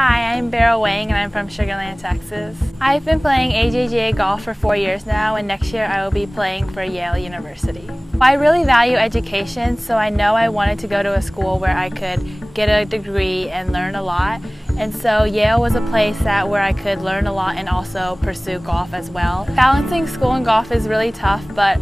Hi, I'm Beryl Wang and I'm from Sugar Land, Texas. I've been playing AJGA golf for four years now and next year I will be playing for Yale University. I really value education so I know I wanted to go to a school where I could get a degree and learn a lot and so Yale was a place that where I could learn a lot and also pursue golf as well. Balancing school and golf is really tough but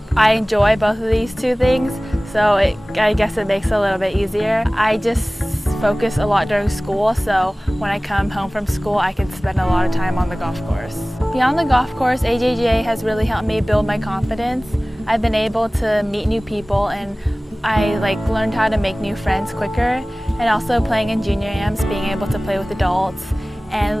I enjoy both of these two things so it, I guess it makes it a little bit easier. I just focus a lot during school, so when I come home from school, I can spend a lot of time on the golf course. Beyond the golf course, AJGA has really helped me build my confidence. I've been able to meet new people and I like learned how to make new friends quicker and also playing in junior AMs, being able to play with adults and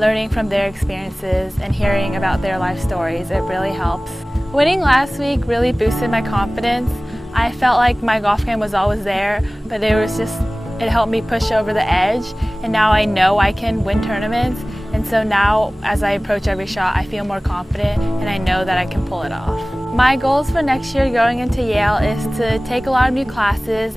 learning from their experiences and hearing about their life stories, it really helps. Winning last week really boosted my confidence. I felt like my golf game was always there, but it was just it helped me push over the edge and now I know I can win tournaments and so now as I approach every shot I feel more confident and I know that I can pull it off. My goals for next year going into Yale is to take a lot of new classes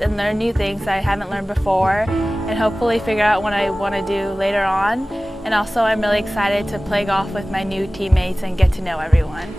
and learn new things that I haven't learned before and hopefully figure out what I want to do later on and also I'm really excited to play golf with my new teammates and get to know everyone.